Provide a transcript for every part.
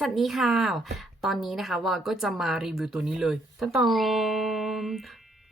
สวัสดีค่ะ ตอนนี้นะคะว่าก็จะมารีวิวตัวนี้เลยตะตอม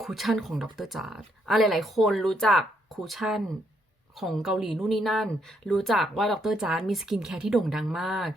คูชั่นของดรจาร์ดอะหลายคนรู้จักคูชั่นของเกาหลีนู่นนี่นั่น รู้จักว่าดรจาร์ดมีสกินแคร์ที่โด่งดังมาก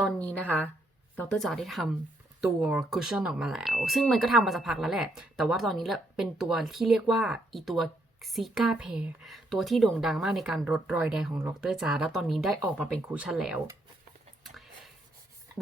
ตอนนี้นะคะ ดรจาร์ดได้ทำตัวคุชชั่นออกมาแล้ว ซึ่งมันก็ทำมาสักพักแล้วแหละ แต่ว่าตอนนี้ละเป็นตัวที่เรียกว่าอีตัวซิก้าเพร์ตัวที่โด่งดังมากในการลดรอยแดงของดรจาร์ดแล้วตอนนี้ได้ออกมาเป็นคุชชั่นแล้ว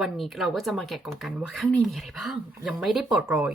วันนี้เราก็จะมาแกะกล่องกันว่าข้างในมีอะไรบ้าง ยังไม่ได้ปลดรอย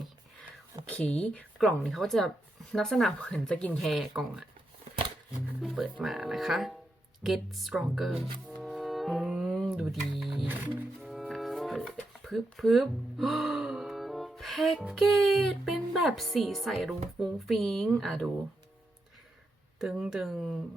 โอเค กล่องนี้เขาจะลักษณะเหมือนจะกินแคร์กล่องอะเปิดมานะคะ get stronger อืมดูดีเปิดพึบพึบแพ็กเกจเป็นแบบสีใสรุ้งฟุ้งฟิ้งอะดู ตึงตึง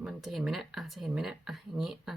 มันจะเห็นไหมเนี่ยอะจะเห็นไหมเนี่ยอะอย่างนี้อะ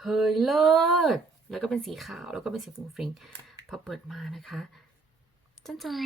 เฮ้ยเลิศ แล้วก็เป็นสีขาว แล้วก็เป็นสีฟุ้งฟริ้งพอเปิดมานะคะจันจัน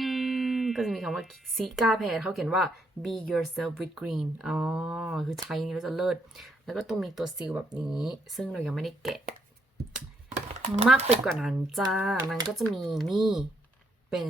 ก็จะมีคำว่าซีกาแพรเขาเขียนว่า be yourself with green อ๋อ คือใช้นี้แล้วจะเลิศ แล้วก็ต้องมีตัวซีลแบบนี้ ซึ่งเรายังไม่ได้แกะ มากไปกว่านั้นจ้า มันก็จะมีนี่เป็น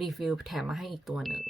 รีฟิลแถมมาให้อีกตัวหนึ่ง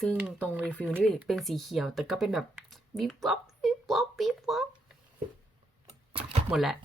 ซึ่งตรงรีฟิลนี่เป็นสีเขียว แต่ก็เป็นแบบวิบวับวิบวับวิบวับหมดแล้ว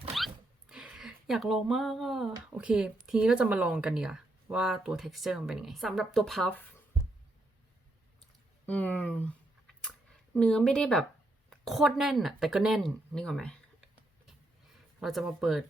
อยากลองมากอะโอเค ทีนี้เราจะมาลองกันเดีกว่าว่าตัว texture มันเป็นยังไงสำหรับตัว puff อืม เนื้อไม่ได้แบบโคตรแน่นอะแต่ก็แน่นนึกออกไหมเราจะมาเปิด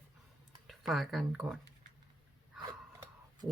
ฝากันก่อน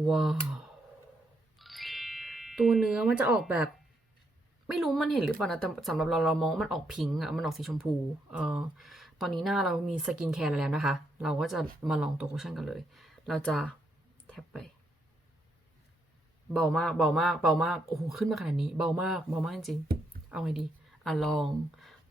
ว้าว ตัวเนื้อมันจะออกแบบ ไม่รู้มันเห็นหรือเปล่านะแต่สำหรับเราเรามองว่ามันออกพิงค์อะมันออกสีชมพู เออ ตอนนี้หน้าเรามีสกินแคร์แล้วนะคะ เราก็จะมาลองตัวคุชชั่นกันเลย เราจะแทบไปเบามากเบามากเบามากโอ้โหขึ้นมาขนาดนี้ เบามากเบามากจริงเอาไงดีอะลอง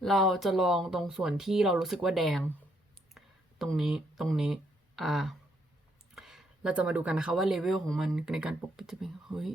เราจะลองตรงส่วนที่เรารู้สึกว่าแดง ตรงนี้ตรงนี้ อ่า เราจะมาดูกันนะคะว่าเลเวลของมันในการปกปิดจะเป็นเฮ้ย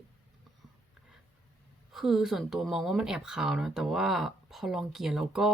คือส่วนตัวมองว่ามันแอบขาวนะแต่ว่าพอลองเกลี่ยแล้วก็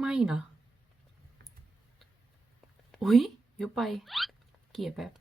ไม่นะ อุ้ยเยอะไป เกี่ยแป๊บ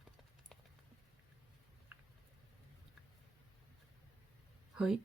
เฮ้ย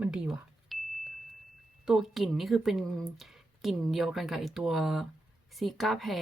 มันดีว่ะ ตัวกลิ่นนี่คือเป็นกลิ่นเดียวกันกับไอตัวซีก้าแพร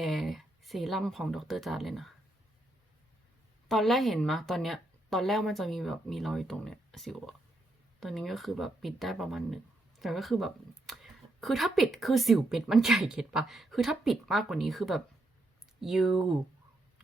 เซรั่มของดรจาร์ดเลยนะ ตอนแรกเห็นมะตอนเนี้ย ตอนแรกมันจะมีแบบมีรอยตรงเนี้ยสิวอะตอนนี้ก็คือแบบปิดได้ประมาณหนึ่ง แต่ก็คือแบบ คือถ้าปิดคือสิวเปิดมันใหญ่เข็ดปะคือถ้าปิดมากกว่านี้คือแบบ you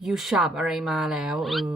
you sharp อะไรมาแล้วเออ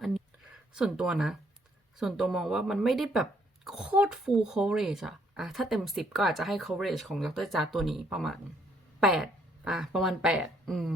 อันนี้ส่วนตัวนะ ส่วนตัวมองว่ามันไม่ได้แบบโคตร full coverage อะอะถ้าเต็มสิบก็อาจจะให้ coverage ของดรจาร์ตัวนี้ประมาณแปดอะประมาณแปดอืม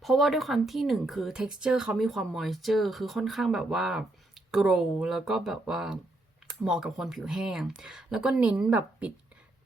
เพราะว่าด้วยความที่หนึ่งคือ texture เขามีความ moisture คือค่อนข้างแบบว่า grow แล้วก็แบบว่าเหมาะกับคนผิวแห้ง แล้วก็เน้นแบบปิด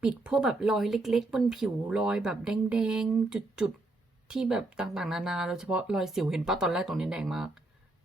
ปิดพวกแบบรอยเล็ก ๆ บนผิวรอยแบบแดงๆจุดๆที่แบบต่างๆ นานาโดยเฉพาะรอยสิวเห็นปะตอนแรกตรงนี้แดงมาก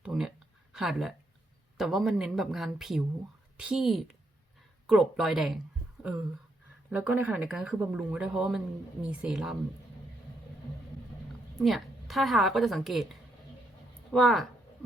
ตรงเนี้ยหายไปแล้วแต่ว่ามันเน้นแบบงานผิวที่กลบรอยแดง เออ แล้วก็ในขณะเดียวกันก็คือบำรุงไว้ด้วยเพราะว่ามันมีเซรั่มเนี่ย ถ้าทาก็จะสังเกตว่า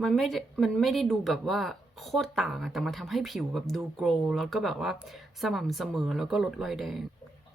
มันไม่ได้มันไม่ได้ดูแบบว่า โคตรต่างอะแต่มันทำให้ผิวแบบดูโกรวแล้วก็แบบว่าสม่ำเสมอแล้วก็ลดรอยแดง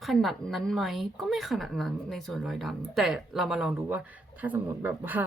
ขนาดนั้นไหมก็ไม่ขนาดนั้นในส่วนรอยดำแต่เรามาลองดูว่า ถ้าสมมติแบบว่า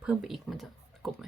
เพิ่มไปอีกมันจะกบไหม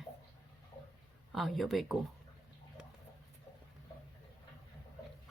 อ้าวเยอะไปกู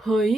เฮ้ย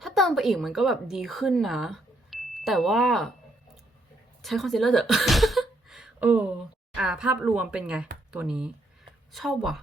ถ้าเติมไปอีกมันก็แบบดีขึ้นนะ แต่ว่าใช้คอนซีลเลอร์เถอะ เออ อ่า ภาพรวมเป็นไง ตัวนี้ ชอบว่ะ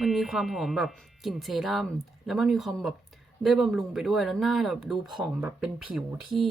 มันมีความหอมแบบกลิ่นเซรั่มแล้วมันมีความแบบได้บำรุงไปด้วยแล้วหน้าแบบดูผ่องแบบเป็นผิวที่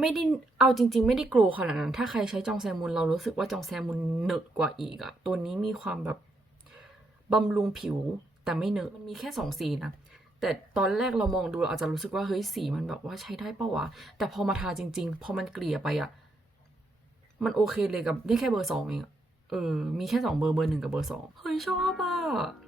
ไม่ได้เอาจริง ๆ ไม่ได้กลัวขนาดนั้น ถ้าใครใช้จองแซมุนเรารู้สึกว่าจองแซมุนเหนอะกว่าอีกอะตัวนี้มีความแบบบำรุงผิวแต่ไม่เหนอะมันมีแค่สองสีนะแต่ตอนแรกเรามองดูเราอาจจะรู้สึกว่าเฮ้ยสีมันแบบว่าใช้ได้ปะวะแต่พอมาทาจริง ๆ พอมันเกลี่ยไปอะมันโอเคเลยกับนี่แค่เบอร์สองเองอะ เออ มีแค่สองเบอร์เบอร์หนึ่งกับเบอร์สองเฮ้ยชอบอะ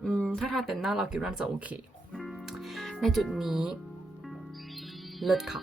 อืมถ้าทาเต็มหน้าเราคิดว่าน่าจะโอเค ในจุดนี้ เลิศค่ะ